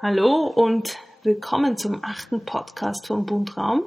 Hallo und willkommen zum achten Podcast vom Bundraum.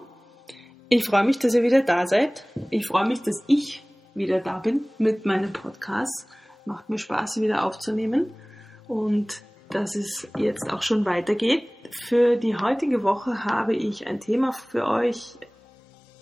Ich freue mich, dass ihr wieder da seid. Ich freue mich, dass ich wieder da bin mit meinem Podcast. Macht mir Spaß, wieder aufzunehmen und dass es jetzt auch schon weitergeht. Für die heutige Woche habe ich ein Thema für euch,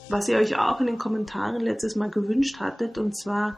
was ihr euch auch in den Kommentaren letztes Mal gewünscht hattet, und zwar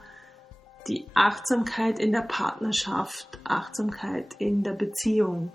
die Achtsamkeit in der Partnerschaft, Achtsamkeit in der Beziehung.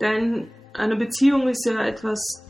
Denn eine Beziehung ist ja etwas,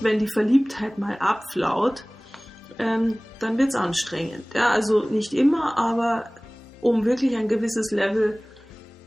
wenn die Verliebtheit mal abflaut, ähm, dann wird es anstrengend. Ja, also nicht immer, aber um wirklich ein gewisses Level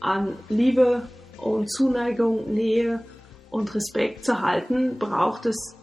an Liebe und Zuneigung, Nähe und Respekt zu halten, braucht es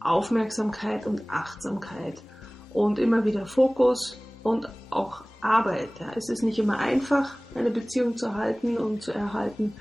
Aufmerksamkeit und Achtsamkeit und immer wieder Fokus und auch Arbeit. Ja. Es ist nicht immer einfach, eine Beziehung zu halten und zu erhalten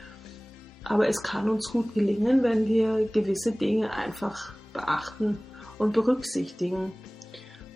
aber es kann uns gut gelingen, wenn wir gewisse Dinge einfach beachten und berücksichtigen.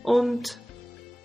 Und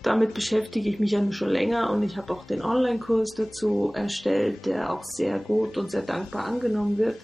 damit beschäftige ich mich ja schon länger und ich habe auch den Online-Kurs dazu erstellt, der auch sehr gut und sehr dankbar angenommen wird,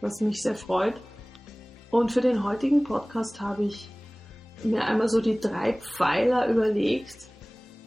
was mich sehr freut. Und für den heutigen Podcast habe ich mir einmal so die drei Pfeiler überlegt,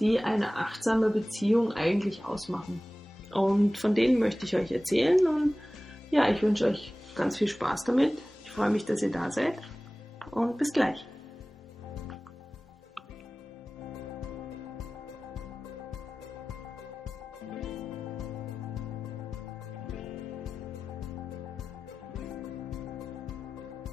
die eine achtsame Beziehung eigentlich ausmachen. Und von denen möchte ich euch erzählen und ja, ich wünsche euch ganz viel Spaß damit. Ich freue mich, dass ihr da seid und bis gleich.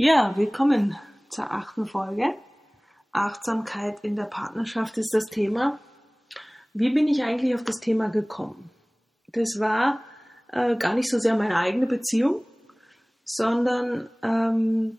Ja, willkommen zur achten Folge. Achtsamkeit in der Partnerschaft ist das Thema. Wie bin ich eigentlich auf das Thema gekommen? Das war äh, gar nicht so sehr meine eigene Beziehung, sondern ähm,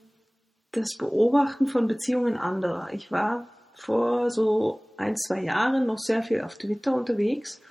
das Beobachten von Beziehungen anderer. Ich war vor so ein, zwei Jahren noch sehr viel auf Twitter unterwegs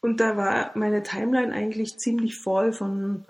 und da war meine Timeline eigentlich ziemlich voll von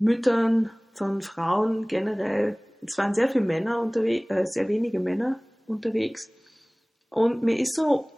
Müttern, von Frauen generell. Es waren sehr viele Männer unterwegs, äh, sehr wenige Männer unterwegs. Und mir ist so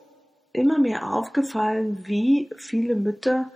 immer mehr aufgefallen, wie viele Mütter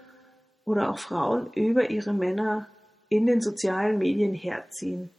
oder auch Frauen über ihre Männer in den sozialen Medien herziehen.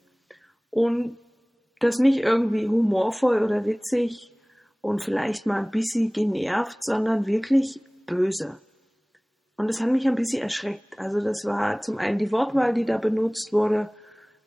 Und das nicht irgendwie humorvoll oder witzig und vielleicht mal ein bisschen genervt, sondern wirklich böse. Und das hat mich ein bisschen erschreckt. Also das war zum einen die Wortwahl, die da benutzt wurde,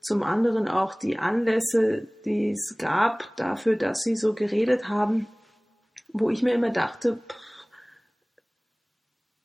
zum anderen auch die Anlässe, die es gab dafür, dass sie so geredet haben, wo ich mir immer dachte,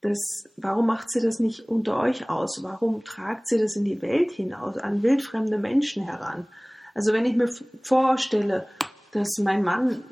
das, warum macht sie das nicht unter euch aus? Warum tragt sie das in die Welt hinaus, an wildfremde Menschen heran? Also wenn ich mir vorstelle, dass mein Mann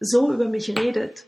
so über mich redet,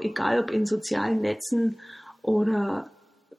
egal ob in sozialen Netzen oder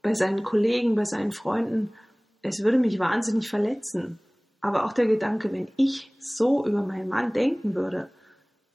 bei seinen Kollegen, bei seinen Freunden, es würde mich wahnsinnig verletzen. Aber auch der Gedanke, wenn ich so über meinen Mann denken würde,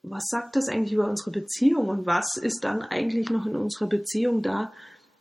was sagt das eigentlich über unsere Beziehung und was ist dann eigentlich noch in unserer Beziehung da,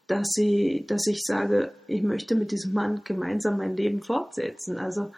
dass, sie, dass ich sage, ich möchte mit diesem Mann gemeinsam mein Leben fortsetzen. Also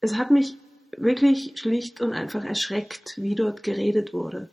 es hat mich wirklich schlicht und einfach erschreckt, wie dort geredet wurde.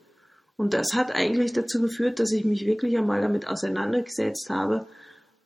Und das hat eigentlich dazu geführt, dass ich mich wirklich einmal damit auseinandergesetzt habe,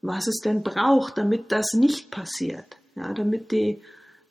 was es denn braucht, damit das nicht passiert. Ja, damit die,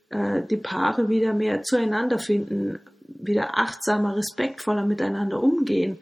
äh, die Paare wieder mehr zueinander finden, wieder achtsamer, respektvoller miteinander umgehen.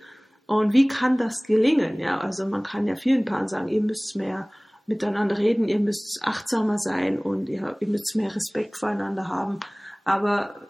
Und wie kann das gelingen? Ja, also man kann ja vielen Paaren sagen, ihr müsst mehr miteinander reden, ihr müsst achtsamer sein und ihr, ihr müsst mehr Respekt voreinander haben. Aber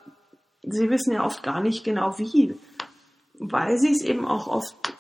sie wissen ja oft gar nicht genau wie weil sie es eben auch oft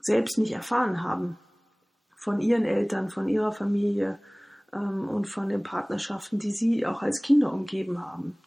selbst nicht erfahren haben von ihren Eltern, von ihrer Familie ähm, und von den Partnerschaften, die sie auch als Kinder umgeben haben.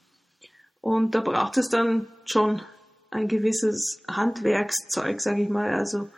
Und da braucht es dann schon ein gewisses Handwerkszeug, sage ich mal, also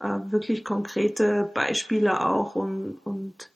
äh, wirklich konkrete Beispiele auch und, und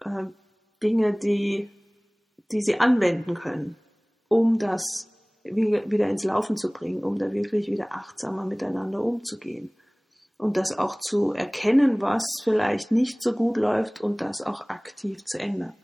äh, Dinge, die, die sie anwenden können, um das wieder ins Laufen zu bringen, um da wirklich wieder achtsamer miteinander umzugehen. Und das auch zu erkennen, was vielleicht nicht so gut läuft und das auch aktiv zu ändern.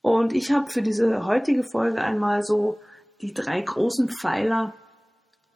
Und ich habe für diese heutige Folge einmal so die drei großen Pfeiler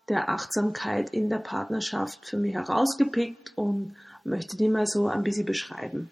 der Achtsamkeit in der Partnerschaft für mich herausgepickt und möchte die mal so ein bisschen beschreiben.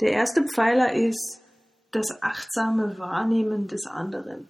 Der erste Pfeiler ist das achtsame Wahrnehmen des anderen.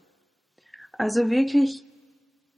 Also wirklich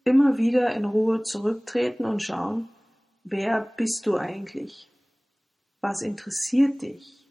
immer wieder in Ruhe zurücktreten und schauen, wer bist du eigentlich? Was interessiert dich?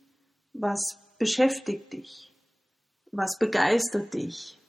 Was beschäftigt dich? Was begeistert dich?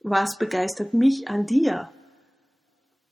Was begeistert mich an dir?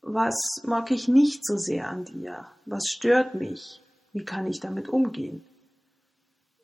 Was mag ich nicht so sehr an dir? Was stört mich? Wie kann ich damit umgehen?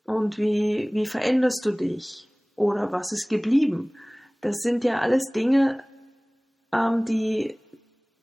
Und wie, wie veränderst du dich? Oder was ist geblieben? Das sind ja alles Dinge, ähm, die,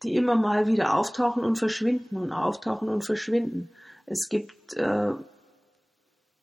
die immer mal wieder auftauchen und verschwinden und auftauchen und verschwinden. Es gibt äh,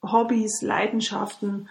Hobbys, Leidenschaften,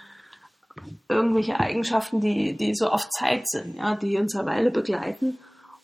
irgendwelche Eigenschaften, die, die so auf Zeit sind, ja, die uns eine Weile begleiten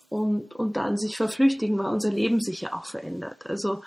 und, und dann sich verflüchtigen, weil unser Leben sich ja auch verändert. Also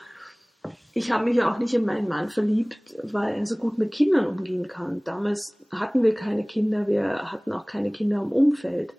ich habe mich ja auch nicht in meinen Mann verliebt, weil er so gut mit Kindern umgehen kann. Damals hatten wir keine Kinder, wir hatten auch keine Kinder im Umfeld.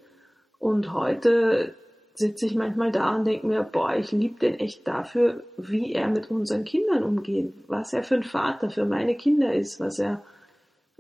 Und heute sitze ich manchmal da und denke mir, boah, ich liebe den echt dafür, wie er mit unseren Kindern umgeht, was er für ein Vater für meine Kinder ist, was er,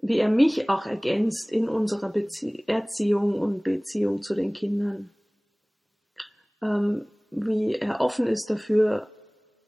wie er mich auch ergänzt in unserer Bezie Erziehung und Beziehung zu den Kindern ähm, wie er offen ist dafür,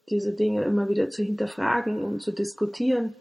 diese Dinge immer wieder zu hinterfragen und zu diskutieren.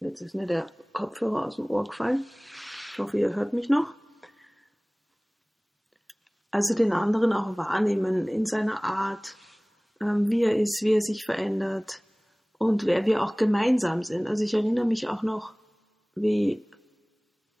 Jetzt ist mir der Kopfhörer aus dem Ohr gefallen. Ich hoffe, ihr hört mich noch. Also den anderen auch wahrnehmen in seiner Art, ähm, wie er ist, wie er sich verändert und wer wir auch gemeinsam sind. Also ich erinnere mich auch noch, wie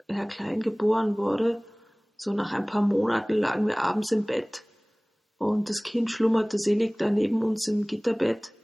Herr Klein geboren wurde. So nach ein paar Monaten lagen wir abends im Bett und das Kind schlummerte selig da neben uns im Gitterbett.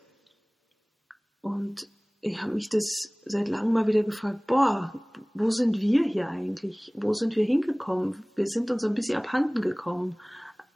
Und ich habe mich das seit langem mal wieder gefragt, boah, wo sind wir hier eigentlich? Wo sind wir hingekommen? Wir sind uns ein bisschen abhanden gekommen.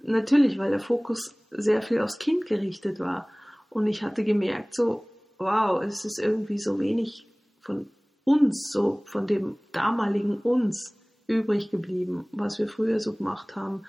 Natürlich, weil der Fokus sehr viel aufs Kind gerichtet war. Und ich hatte gemerkt, so, wow, es ist irgendwie so wenig von uns, so von dem damaligen uns übrig geblieben, was wir früher so gemacht haben,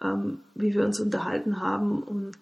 ähm, wie wir uns unterhalten haben und,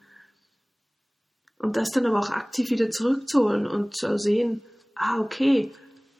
und das dann aber auch aktiv wieder zurückzuholen und zu sehen, ah, okay,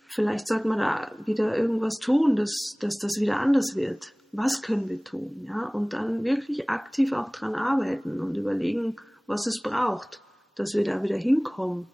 vielleicht sollte man da wieder irgendwas tun, dass, dass das wieder anders wird. Was können wir tun? Ja? Und dann wirklich aktiv auch dran arbeiten und überlegen, was es braucht, dass wir da wieder hinkommen.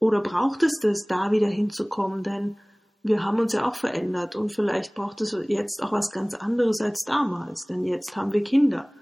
Oder braucht es das, da wieder hinzukommen? Denn wir haben uns ja auch verändert und vielleicht braucht es jetzt auch was ganz anderes als damals, denn jetzt haben wir Kinder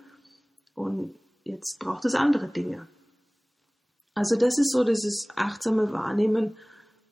und jetzt braucht es andere Dinge. Also das ist so dieses achtsame Wahrnehmen,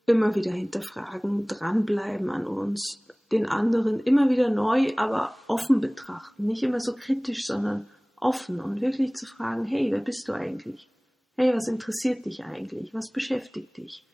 immer wieder hinterfragen, dranbleiben an uns, den anderen immer wieder neu, aber offen betrachten, nicht immer so kritisch, sondern offen und wirklich zu fragen, hey, wer bist du eigentlich? Hey, was interessiert dich eigentlich? Was beschäftigt dich?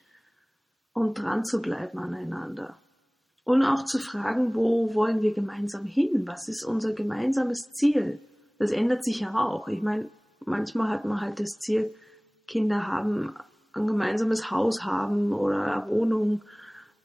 und dran zu bleiben aneinander. Und auch zu fragen, wo wollen wir gemeinsam hin? Was ist unser gemeinsames Ziel? Das ändert sich ja auch. Ich meine, manchmal hat man halt das Ziel, Kinder haben, ein gemeinsames Haus haben oder eine Wohnung,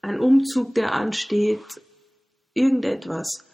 ein Umzug, der ansteht, irgendetwas.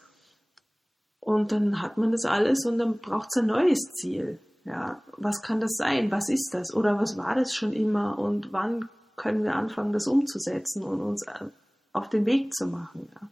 Und dann hat man das alles und dann braucht es ein neues Ziel. Ja, was kann das sein? Was ist das? Oder was war das schon immer? Und wann können wir anfangen, das umzusetzen und uns äh, auf den Weg zu machen. Ja.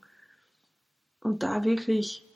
Und da wirklich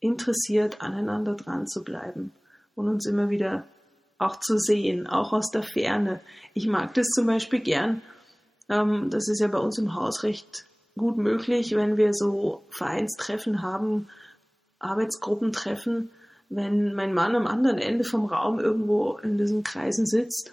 interessiert aneinander dran zu bleiben und uns immer wieder auch zu sehen, auch aus der Ferne. Ich mag das zum Beispiel gern. Ähm, das ist ja bei uns im Haus recht gut möglich, wenn wir so Vereinstreffen haben, Arbeitsgruppentreffen, wenn mein Mann am anderen Ende vom Raum irgendwo in diesen Kreisen sitzt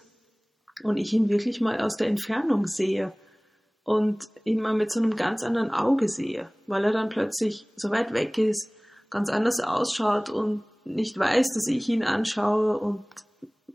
und ich ihn wirklich mal aus der Entfernung sehe und ihn mal mit so einem ganz anderen Auge sehe, weil er dann plötzlich so weit weg ist, ganz anders ausschaut und nicht weiß, dass ich ihn anschaue und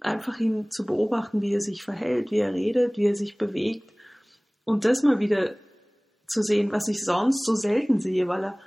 einfach ihn zu beobachten, wie er sich verhält, wie er redet, wie er sich bewegt und das mal wieder zu sehen, was ich sonst so selten sehe, weil er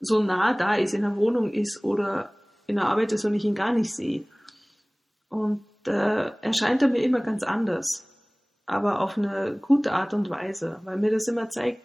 so nah da ist, in der Wohnung ist oder in der Arbeit ist und ich ihn gar nicht sehe. Und da erscheint er mir immer ganz anders, aber auf eine gute Art und Weise, weil mir das immer zeigt,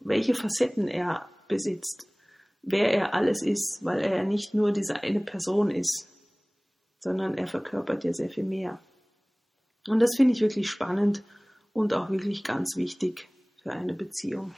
welche Facetten er besitzt, wer er alles ist, weil er ja nicht nur diese eine Person ist, sondern er verkörpert ja sehr viel mehr. Und das finde ich wirklich spannend und auch wirklich ganz wichtig für eine Beziehung.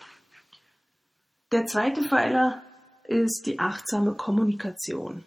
Der zweite Pfeiler ist die achtsame Kommunikation.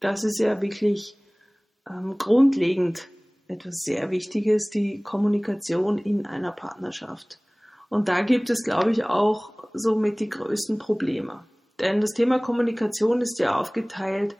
Das ist ja wirklich ähm, grundlegend etwas sehr Wichtiges, die Kommunikation in einer Partnerschaft. Und da gibt es, glaube ich, auch somit die größten Probleme. Denn das Thema Kommunikation ist ja aufgeteilt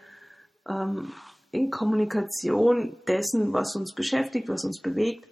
ähm, in Kommunikation dessen, was uns beschäftigt, was uns bewegt,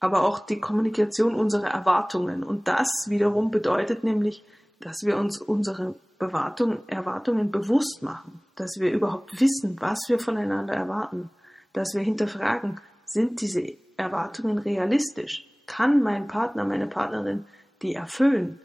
aber auch die Kommunikation unserer Erwartungen. Und das wiederum bedeutet nämlich, dass wir uns unsere Bewartung, Erwartungen bewusst machen, dass wir überhaupt wissen, was wir voneinander erwarten, dass wir hinterfragen, sind diese Erwartungen realistisch? Kann mein Partner, meine Partnerin die erfüllen?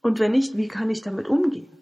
Und wenn nicht, wie kann ich damit umgehen?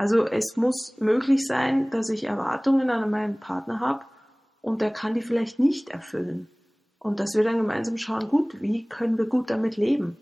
Also es muss möglich sein, dass ich Erwartungen an meinen Partner habe und der kann die vielleicht nicht erfüllen. Und dass wir dann gemeinsam schauen, gut, wie können wir gut damit leben?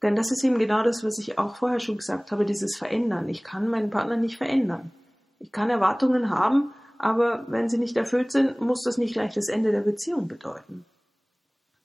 Denn das ist eben genau das, was ich auch vorher schon gesagt habe, dieses Verändern. Ich kann meinen Partner nicht verändern. Ich kann Erwartungen haben, aber wenn sie nicht erfüllt sind, muss das nicht gleich das Ende der Beziehung bedeuten.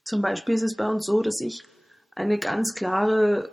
Zum Beispiel ist es bei uns so, dass ich eine ganz klare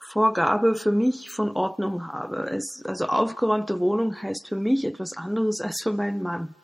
Vorgabe für mich von Ordnung habe. Es, also aufgeräumte Wohnung heißt für mich etwas anderes als für meinen Mann.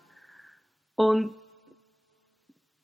Und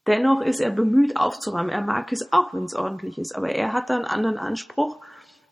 Dennoch ist er bemüht aufzuräumen. Er mag es auch, wenn es ordentlich ist, aber er hat da einen anderen Anspruch.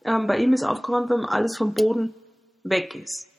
Ähm, bei ihm ist aufgeräumt, wenn alles vom Boden weg ist.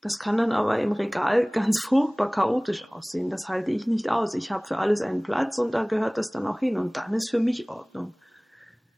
Das kann dann aber im Regal ganz furchtbar chaotisch aussehen. Das halte ich nicht aus. Ich habe für alles einen Platz und da gehört das dann auch hin. Und dann ist für mich Ordnung.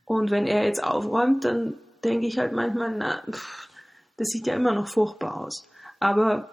Und wenn er jetzt aufräumt, dann denke ich halt manchmal, na, pff, das sieht ja immer noch furchtbar aus. Aber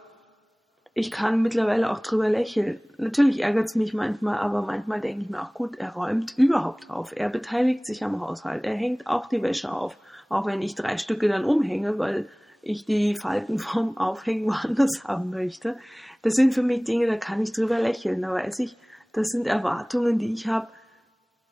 ich kann mittlerweile auch drüber lächeln. Natürlich ärgert es mich manchmal, aber manchmal denke ich mir auch, gut, er räumt überhaupt auf. Er beteiligt sich am Haushalt. Er hängt auch die Wäsche auf. Auch wenn ich drei Stücke dann umhänge, weil ich die Falten vom Aufhängen woanders haben möchte. Das sind für mich Dinge, da kann ich drüber lächeln. Da weiß ich, das sind Erwartungen, die ich habe,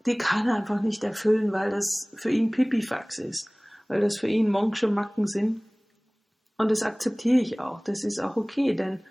die kann er einfach nicht erfüllen, weil das für ihn Pipifax ist. Weil das für ihn Monksche Macken sind. Und das akzeptiere ich auch. Das ist auch okay, denn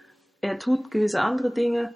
er tut gewisse andere Dinge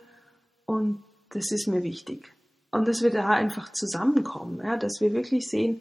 und das ist mir wichtig. Und dass wir da einfach zusammenkommen, ja, dass wir wirklich sehen,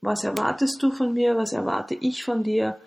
was erwartest du von mir, was erwarte ich von dir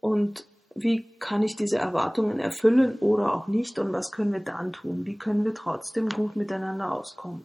und wie kann ich diese Erwartungen erfüllen oder auch nicht und was können wir dann tun, wie können wir trotzdem gut miteinander auskommen.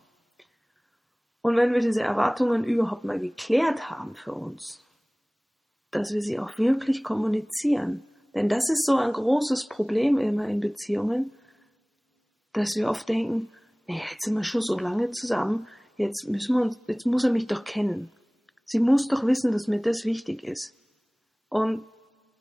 Und wenn wir diese Erwartungen überhaupt mal geklärt haben für uns, dass wir sie auch wirklich kommunizieren, denn das ist so ein großes Problem immer in Beziehungen, dass wir oft denken, nee, jetzt sind wir schon so lange zusammen, jetzt müssen wir uns, jetzt muss er mich doch kennen. Sie muss doch wissen, dass mir das wichtig ist. Und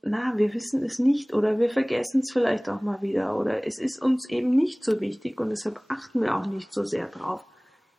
na, wir wissen es nicht oder wir vergessen es vielleicht auch mal wieder oder es ist uns eben nicht so wichtig und deshalb achten wir auch nicht so sehr drauf.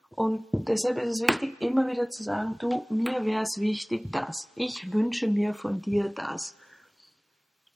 Und deshalb ist es wichtig, immer wieder zu sagen, du, mir wäre es wichtig, das. Ich wünsche mir von dir das.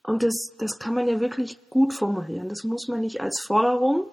Und das, das kann man ja wirklich gut formulieren. Das muss man nicht als Forderung,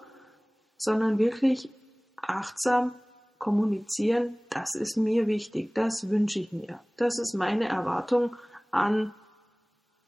sondern wirklich achtsam kommunizieren. Das ist mir wichtig. Das wünsche ich mir. Das ist meine Erwartung an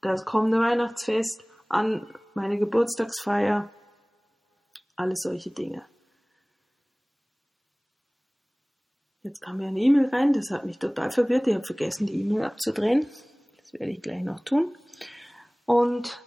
das kommende Weihnachtsfest, an meine Geburtstagsfeier. Alles solche Dinge. Jetzt kam mir eine E-Mail rein, das hat mich total verwirrt. Ich habe vergessen, die E-Mail abzudrehen. Das werde ich gleich noch tun. Und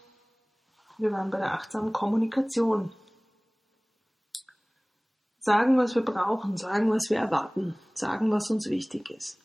wir waren bei der achtsamen Kommunikation. Sagen, was wir brauchen, sagen, was wir erwarten, sagen, was uns wichtig ist.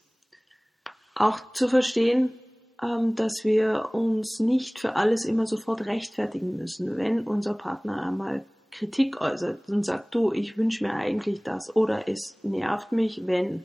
Auch zu verstehen, ähm, dass wir uns nicht für alles immer sofort rechtfertigen müssen. Wenn unser Partner einmal Kritik äußert und sagt, du, ich wünsche mir eigentlich das oder es nervt mich, wenn,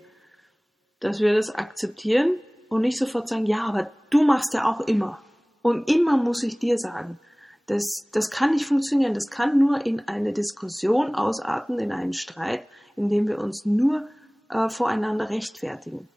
dass wir das akzeptieren und nicht sofort sagen, ja, aber du machst ja auch immer. Und immer muss ich dir sagen, das, das kann nicht funktionieren. Das kann nur in eine Diskussion ausarten, in einen Streit, in dem wir uns nur äh, voreinander rechtfertigen.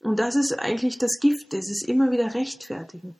Und das ist eigentlich das Gift, das ist immer wieder rechtfertigen.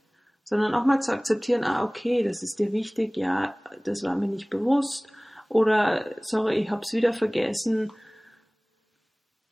Sondern auch mal zu akzeptieren, ah, okay, das ist dir wichtig, ja, das war mir nicht bewusst. Oder, sorry, ich hab's wieder vergessen.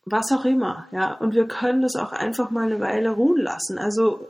Was auch immer, ja. Und wir können das auch einfach mal eine Weile ruhen lassen. Also,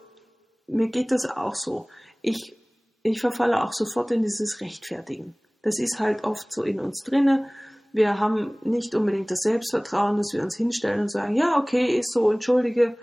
mir geht das auch so. Ich, ich verfalle auch sofort in dieses Rechtfertigen. Das ist halt oft so in uns drinne. Wir haben nicht unbedingt das Selbstvertrauen, dass wir uns hinstellen und sagen, ja, okay, ist so, entschuldige,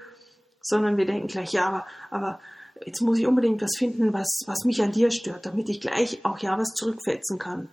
sondern wir denken gleich, ja, aber, aber jetzt muss ich unbedingt was finden, was, was mich an dir stört, damit ich gleich auch ja was zurückfetzen kann.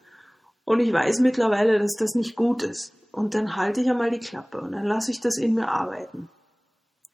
Und ich weiß mittlerweile, dass das nicht gut ist. Und dann halte ich einmal die Klappe und dann lasse ich das in mir arbeiten.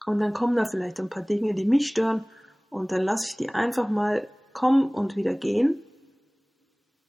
Und dann kommen da vielleicht ein paar Dinge, die mich stören und dann lasse ich die einfach mal kommen und wieder gehen.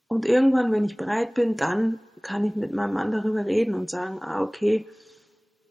Und irgendwann, wenn ich bereit bin, dann kann ich mit meinem Mann darüber reden und sagen, ah, okay,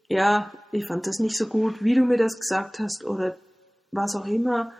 ja, ich fand das nicht so gut, wie du mir das gesagt hast oder was auch immer.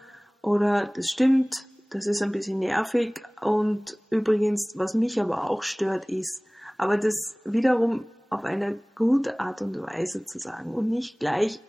Oder das stimmt, das ist ein bisschen nervig. Und übrigens, was mich aber auch stört, ist, aber das wiederum auf eine gute Art und Weise zu sagen und nicht gleich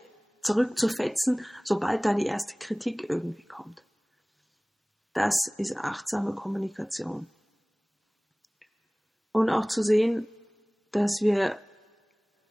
zurückzufetzen, sobald da die erste Kritik irgendwie kommt. Das ist achtsame Kommunikation. Und auch zu sehen, dass wir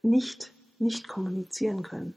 nicht, nicht kommunizieren können.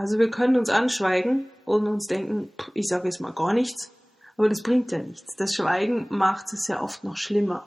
Also wir können uns anschweigen und uns denken, ich sage jetzt mal gar nichts, aber das bringt ja nichts. Das Schweigen macht es ja oft noch schlimmer.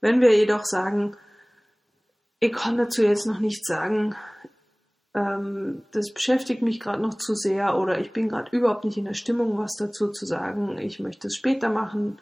Wenn wir jedoch sagen, ich kann dazu jetzt noch nichts sagen, ähm, das beschäftigt mich gerade noch zu sehr oder ich bin gerade überhaupt nicht in der Stimmung, was dazu zu sagen. Ich möchte es später machen,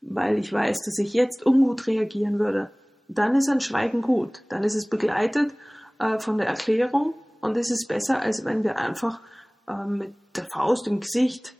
weil ich weiß, dass ich jetzt ungut reagieren würde. Dann ist ein Schweigen gut. Dann ist es begleitet äh, von der Erklärung und es ist besser, als wenn wir einfach äh, mit der Faust im Gesicht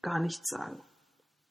gar nichts sagen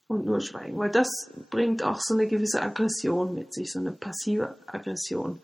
und nur schweigen, weil das bringt auch so eine gewisse Aggression mit sich, so eine passive Aggression.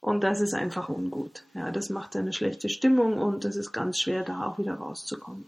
Und das ist einfach ungut. Ja, das macht eine schlechte Stimmung und es ist ganz schwer, da auch wieder rauszukommen.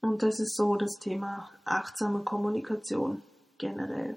Und das ist so das Thema achtsame Kommunikation generell.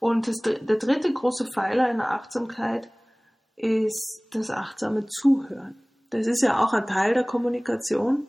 Und das, der dritte große Pfeiler in der Achtsamkeit ist das achtsame Zuhören. Das ist ja auch ein Teil der Kommunikation,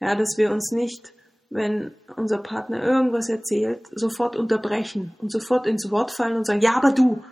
ja, dass wir uns nicht wenn unser Partner irgendwas erzählt, sofort unterbrechen und sofort ins Wort fallen und sagen, ja, aber du,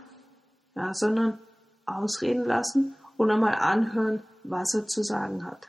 ja, sondern ausreden lassen und einmal anhören, was er zu sagen hat.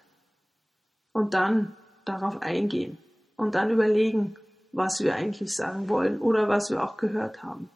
Und dann darauf eingehen und dann überlegen, was wir eigentlich sagen wollen oder was wir auch gehört haben.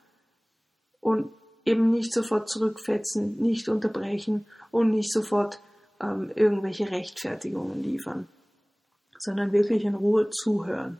Und eben nicht sofort zurückfetzen, nicht unterbrechen und nicht sofort ähm, irgendwelche Rechtfertigungen liefern sondern wirklich in Ruhe zuhören.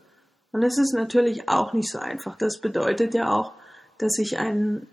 Und es ist natürlich auch nicht so einfach. Das bedeutet ja auch, dass ich einen,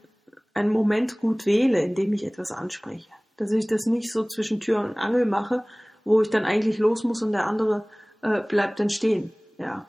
einen Moment gut wähle, in dem ich etwas anspreche. Dass ich das nicht so zwischen Tür und Angel mache, wo ich dann eigentlich los muss und der andere äh, bleibt dann stehen, ja,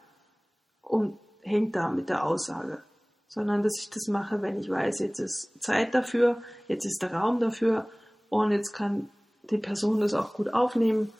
und hängt da mit der Aussage. Sondern dass ich das mache, wenn ich weiß, jetzt ist Zeit dafür, jetzt ist der Raum dafür und jetzt kann die Person das auch gut aufnehmen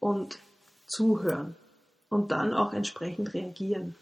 und zuhören und dann auch entsprechend reagieren.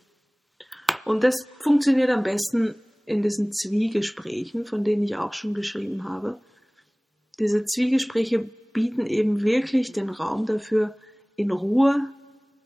Und das funktioniert am besten in diesen Zwiegesprächen, von denen ich auch schon geschrieben habe. Diese Zwiegespräche bieten eben wirklich den Raum dafür, in Ruhe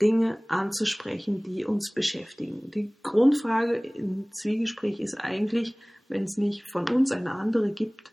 Dinge anzusprechen, die uns beschäftigen. Die Grundfrage im Zwiegespräch ist eigentlich, wenn es nicht von uns eine andere gibt,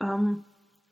ähm,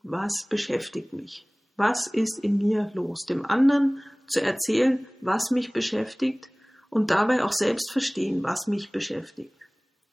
was beschäftigt mich? Was ist in mir los? Dem anderen zu erzählen, was mich beschäftigt und dabei auch selbst verstehen, was mich beschäftigt.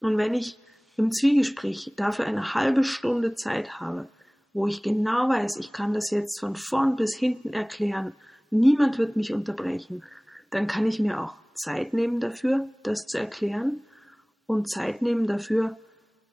Und wenn ich im Zwiegespräch dafür eine halbe Stunde Zeit habe, wo ich genau weiß, ich kann das jetzt von vorn bis hinten erklären, niemand wird mich unterbrechen, dann kann ich mir auch Zeit nehmen dafür, das zu erklären und Zeit nehmen dafür,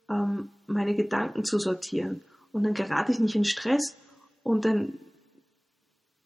ähm, meine Gedanken zu sortieren. Und dann gerate ich nicht in Stress und dann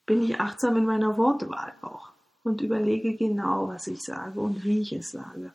bin ich achtsam in meiner Wortwahl auch und überlege genau, was ich sage und wie ich es sage.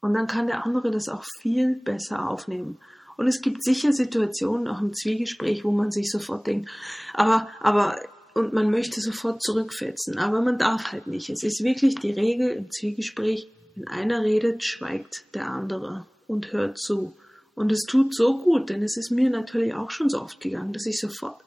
Und dann kann der andere das auch viel besser aufnehmen. Und es gibt sicher Situationen, auch im Zwiegespräch, wo man sich sofort denkt, aber, aber, und man möchte sofort zurückfetzen, aber man darf halt nicht. Es ist wirklich die Regel im Zwiegespräch, wenn einer redet, schweigt der andere und hört zu. Und es tut so gut, denn es ist mir natürlich auch schon so oft gegangen, dass ich sofort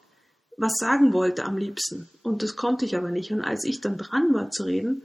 was sagen wollte am liebsten. Und das konnte ich aber nicht. Und als ich dann dran war zu reden,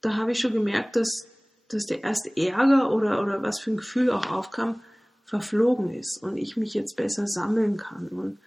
da habe ich schon gemerkt, dass, dass der erste Ärger oder, oder was für ein Gefühl auch aufkam, verflogen ist und ich mich jetzt besser sammeln kann. Und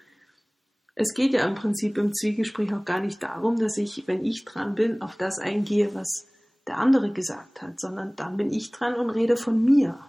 es geht ja im Prinzip im Zwiegespräch auch gar nicht darum, dass ich, wenn ich dran bin, auf das eingehe, was der andere gesagt hat, sondern dann bin ich dran und rede von mir.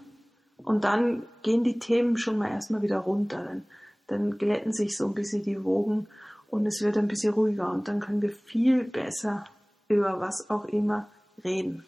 Und dann gehen die Themen schon mal erstmal wieder runter. Dann, dann glätten sich so ein bisschen die Wogen und es wird ein bisschen ruhiger und dann können wir viel besser über was auch immer reden.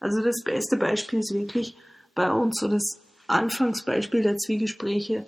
Also das beste Beispiel ist wirklich bei uns so das Anfangsbeispiel der Zwiegespräche,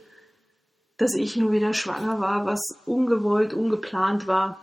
dass ich nur wieder schwanger war, was ungewollt, ungeplant war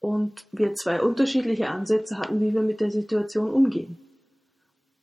und wir zwei unterschiedliche Ansätze hatten, wie wir mit der Situation umgehen.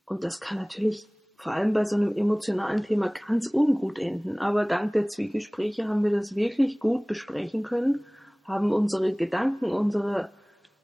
Und das kann natürlich vor allem bei so einem emotionalen Thema ganz ungut enden. Aber dank der Zwiegespräche haben wir das wirklich gut besprechen können, haben unsere Gedanken, unsere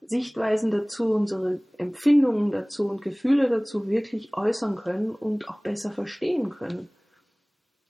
Sichtweisen dazu, unsere Empfindungen dazu und Gefühle dazu wirklich äußern können und auch besser verstehen können.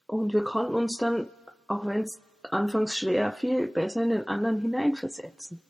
Und wir konnten uns dann, auch wenn es anfangs schwer fiel, besser in den anderen hineinversetzen.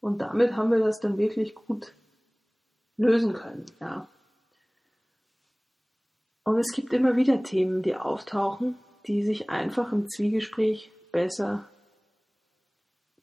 Und damit haben wir das dann wirklich gut lösen können, ja. Und es gibt immer wieder Themen, die auftauchen, die sich einfach im Zwiegespräch besser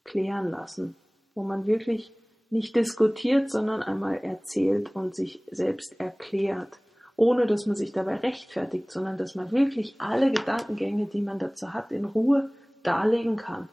klären lassen, wo man wirklich nicht diskutiert, sondern einmal erzählt und sich selbst erklärt, ohne dass man sich dabei rechtfertigt, sondern dass man wirklich alle Gedankengänge, die man dazu hat, in Ruhe darlegen kann,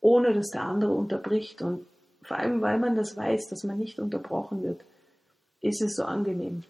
ohne dass der andere unterbricht. Und vor allem, weil man das weiß, dass man nicht unterbrochen wird, ist es so angenehm,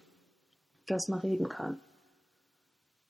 dass man reden kann.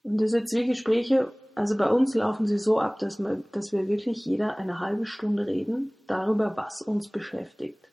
Und diese Zwiegespräche, also bei uns laufen sie so ab, dass, man, dass wir wirklich jeder eine halbe Stunde reden darüber, was uns beschäftigt.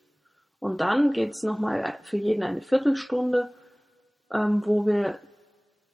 Und dann geht es nochmal für jeden eine Viertelstunde, ähm, wo wir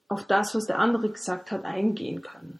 auf das, was der andere gesagt hat, eingehen können.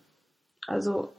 Also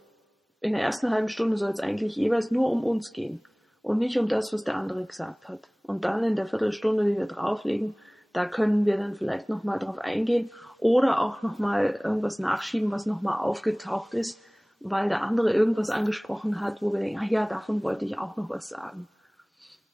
in der ersten halben Stunde soll es eigentlich jeweils nur um uns gehen und nicht um das, was der andere gesagt hat. Und dann in der Viertelstunde, die wir drauflegen, da können wir dann vielleicht nochmal drauf eingehen oder auch nochmal irgendwas nachschieben, was nochmal aufgetaucht ist, weil der andere irgendwas angesprochen hat, wo wir denken, ah ja, davon wollte ich auch noch was sagen.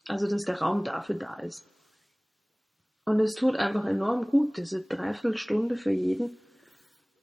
Also, dass der Raum dafür da ist. Und es tut einfach enorm gut, diese Dreiviertelstunde für jeden,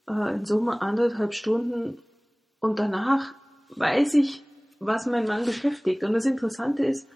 äh, in Summe anderthalb Stunden. Und danach weiß ich, was mein Mann beschäftigt. Und das Interessante ist,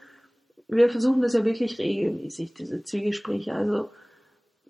wir versuchen das ja wirklich regelmäßig, diese Zwiegespräche. Also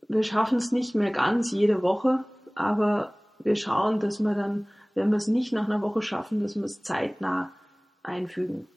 wir schaffen es nicht mehr ganz jede Woche, aber wir schauen, dass wir dann, wenn wir es nicht nach einer Woche schaffen, dass wir es zeitnah einfügen.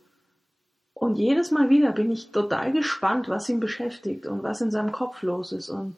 Und jedes Mal wieder bin ich total gespannt, was ihn beschäftigt und was in seinem Kopf los ist. Und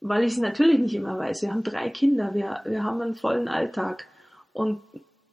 weil ich es natürlich nicht immer weiß. Wir haben drei Kinder, wir, wir haben einen vollen Alltag und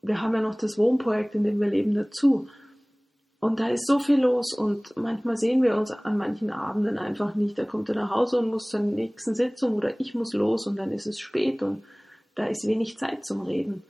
wir haben ja noch das Wohnprojekt, in dem wir leben, dazu. Und da ist so viel los und manchmal sehen wir uns an manchen Abenden einfach nicht. Da kommt er nach Hause und muss zur nächsten Sitzung oder ich muss los und dann ist es spät und da ist wenig Zeit zum Reden.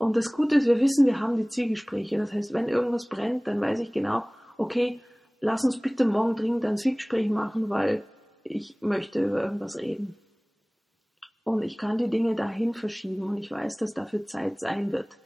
Und das Gute ist, wir wissen, wir haben die Zielgespräche. Das heißt, wenn irgendwas brennt, dann weiß ich genau, okay, lass uns bitte morgen dringend ein Zielgespräch machen, weil ich möchte über irgendwas reden. Und ich kann die Dinge dahin verschieben und ich weiß, dass dafür Zeit sein wird.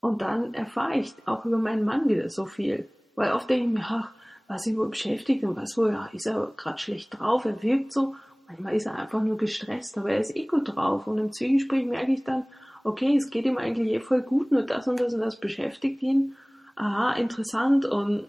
Und dann erfahre ich auch über meinen Mann wieder so viel. Weil oft denke ich mir, ach, was ihn wohl beschäftigt und was wohl, ja, ist er gerade schlecht drauf, er wirkt so. Manchmal ist er einfach nur gestresst, aber er ist eh gut drauf. Und im Zwiegespräch merke ich dann, okay, es geht ihm eigentlich eh voll gut, nur das und das und das beschäftigt ihn. Aha, interessant und,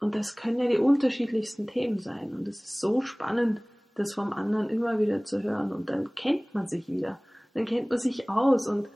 und das können ja die unterschiedlichsten Themen sein. Und es ist so spannend, das vom anderen immer wieder zu hören. Und dann kennt man sich wieder. Dann kennt man sich aus und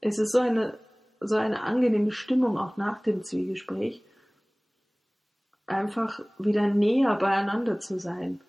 es ist so eine, so eine angenehme Stimmung auch nach dem Zwiegespräch. Einfach wieder näher beieinander zu sein.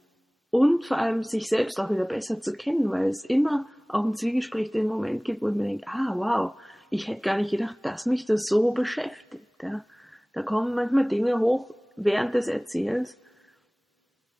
Und vor allem sich selbst auch wieder besser zu kennen, weil es immer auch im Zwiegespräch den Moment gibt, wo ich mir denke, ah, wow, ich hätte gar nicht gedacht, dass mich das so beschäftigt. Ja. Da kommen manchmal Dinge hoch während des Erzählens,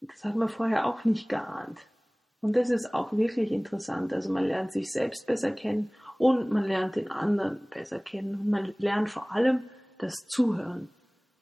das hat man vorher auch nicht geahnt. Und das ist auch wirklich interessant. Also man lernt sich selbst besser kennen und man lernt den anderen besser kennen. Und man lernt vor allem das Zuhören.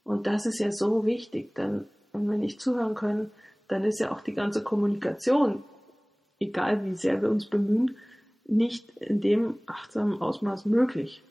Und das ist ja so wichtig, denn wenn wir nicht zuhören können, dann ist ja auch die ganze Kommunikation egal wie sehr wir uns bemühen, nicht in dem achtsamen Ausmaß möglich,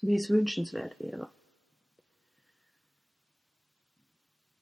wie es wünschenswert wäre.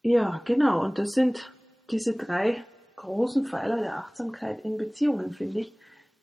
Ja, genau, und das sind diese drei großen Pfeiler der Achtsamkeit in Beziehungen, finde ich.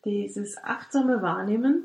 Dieses achtsame Wahrnehmen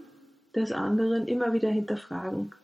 des anderen immer wieder hinterfragen.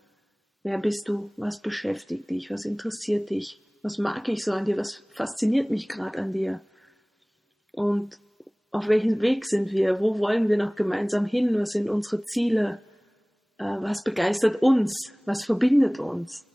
Wer bist du? Was beschäftigt dich? Was interessiert dich? Was mag ich so an dir? Was fasziniert mich gerade an dir? Und auf welchem Weg sind wir? Wo wollen wir noch gemeinsam hin? Was sind unsere Ziele? Äh, was begeistert uns? Was verbindet uns?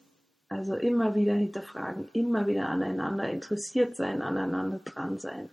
Also immer wieder hinterfragen, immer wieder aneinander interessiert sein, aneinander dran sein.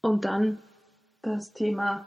Und dann das Thema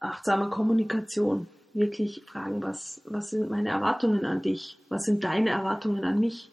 achtsame Kommunikation. Wirklich fragen, was, was sind meine Erwartungen an dich? Was sind deine Erwartungen an mich?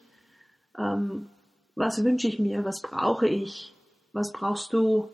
Ähm, was wünsche ich mir? Was brauche ich? Was brauchst du?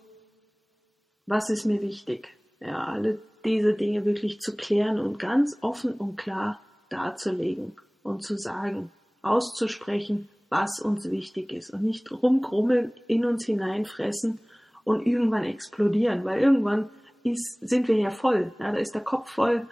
Was ist mir wichtig? Ja, alle diese Dinge wirklich zu klären und ganz offen und klar darzulegen und zu sagen, auszusprechen, was uns wichtig ist und nicht rumgrummeln, in uns hineinfressen und irgendwann explodieren, weil irgendwann ist, sind wir ja voll. Ja, da ist der Kopf voll,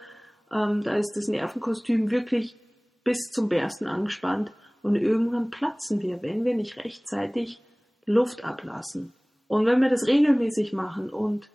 ähm, da ist das Nervenkostüm wirklich bis zum Bersten angespannt und irgendwann platzen wir, wenn wir nicht rechtzeitig Luft ablassen. Und wenn wir das regelmäßig machen und,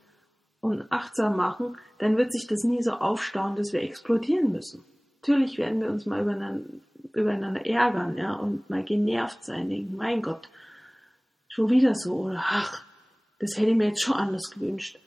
und achtsam machen, dann wird sich das nie so aufstauen, dass wir explodieren müssen. Natürlich werden wir uns mal übereinander, übereinander ärgern, ja, und mal genervt sein, denken, mein Gott, schon wieder so, oder ach, das hätte ich mir jetzt schon anders gewünscht.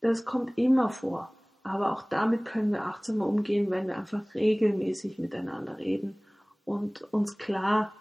Das kommt immer vor. Aber auch damit können wir achtsamer umgehen, wenn wir einfach regelmäßig miteinander reden und uns klar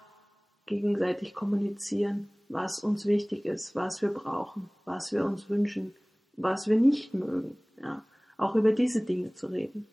gegenseitig kommunizieren, was uns wichtig ist, was wir brauchen, was wir uns wünschen, was wir nicht mögen. Ja, auch über diese Dinge zu reden.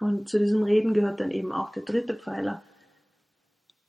Und zu diesem Reden gehört dann eben auch der dritte Pfeiler,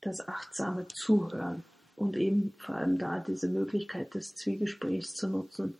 das achtsame Zuhören und eben vor allem da diese Möglichkeit des Zwiegesprächs zu nutzen.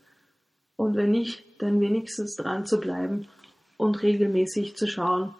Und wenn nicht, dann wenigstens dran zu bleiben und regelmäßig zu schauen,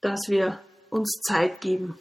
dass wir uns Zeit geben,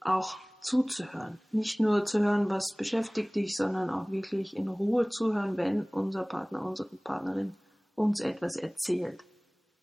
auch zuzuhören. Nicht nur zu hören, was beschäftigt dich, sondern auch wirklich in Ruhe zuhören, wenn unser Partner, unsere Partnerin uns etwas erzählt.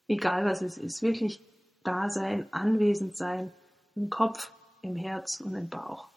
Egal was es ist. Wirklich da sein, anwesend sein, im Kopf, im Herz und im Bauch.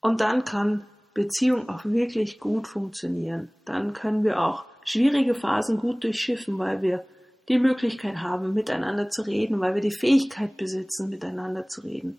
Und dann kann Beziehung auch wirklich gut funktionieren. Dann können wir auch schwierige Phasen gut durchschiffen, weil wir die Möglichkeit haben, miteinander zu reden, weil wir die Fähigkeit besitzen, miteinander zu reden.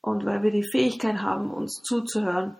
Und weil wir die Fähigkeit haben, uns zuzuhören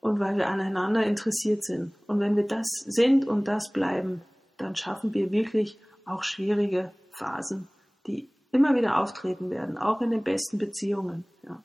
und weil wir aneinander interessiert sind. Und wenn wir das sind und das bleiben, dann schaffen wir wirklich auch schwierige Phasen, die immer wieder auftreten werden, auch in den besten Beziehungen. Ja.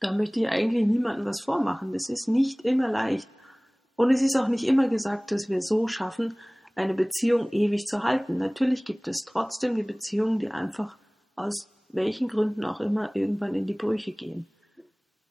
Da möchte ich eigentlich niemandem was vormachen. Das ist nicht immer leicht. Und es ist auch nicht immer gesagt, dass wir so schaffen, eine Beziehung ewig zu halten. Natürlich gibt es trotzdem die Beziehungen, die einfach aus welchen Gründen auch immer irgendwann in die Brüche gehen.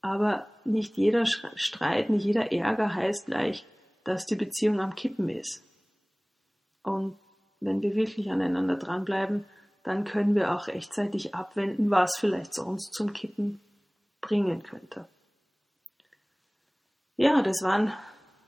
Aber nicht jeder Streit, nicht jeder Ärger heißt gleich, dass die Beziehung am Kippen ist. Und wenn wir wirklich aneinander dranbleiben, dann können wir auch rechtzeitig abwenden, was vielleicht sonst zum Kippen bringen könnte. Ja, das waren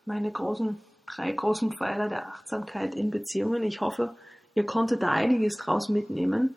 meine großen, drei großen Pfeiler der Achtsamkeit in Beziehungen. Ich hoffe, ihr konntet da einiges draus mitnehmen.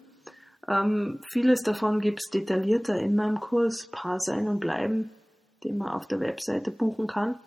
Ähm, vieles davon gibt es detaillierter in meinem Kurs Paar sein und bleiben, den man auf der Webseite buchen kann.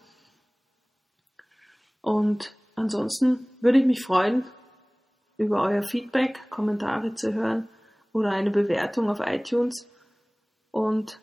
Und ansonsten würde ich mich freuen, über euer Feedback, Kommentare zu hören oder eine Bewertung auf iTunes. Und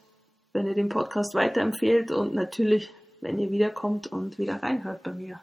wenn ihr den Podcast weiterempfehlt und natürlich, wenn ihr wiederkommt und wieder reinhört bei mir.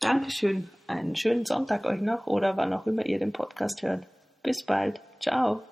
Dankeschön. Einen schönen Sonntag euch noch oder wann auch immer ihr den Podcast hört. Bis bald. Tchau!